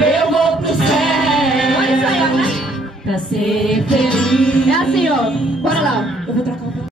eu vou pro céu pra ser feliz. É assim, ó. Bora lá. Eu vou trocar o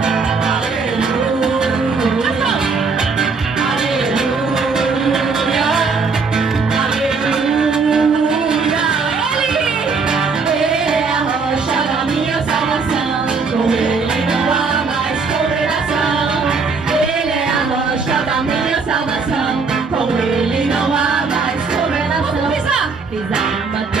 happy, I'm a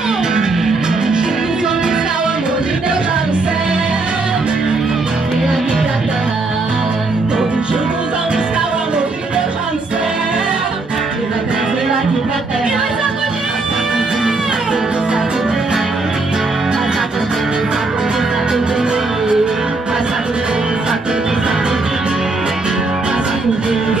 do.